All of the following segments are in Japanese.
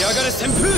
しやがれ旋風。ー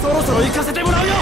そろそろ行かせてもらうよ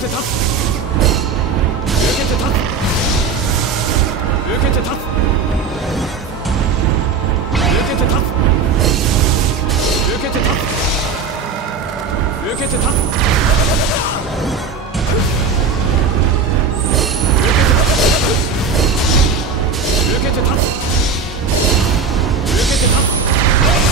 て立つ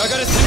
I gotta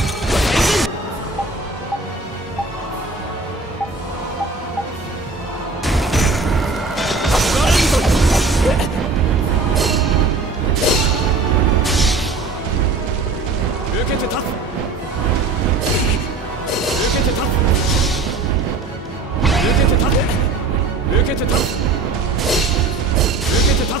て立つ受けて立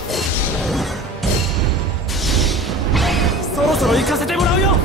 つそろそろ行かせてもらうよ湧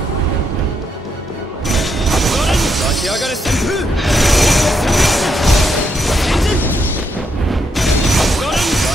き上がれ湧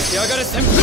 き上がれ旋風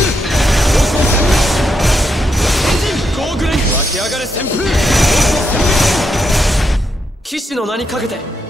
ゴき上がれ旋風騎士の名にかけて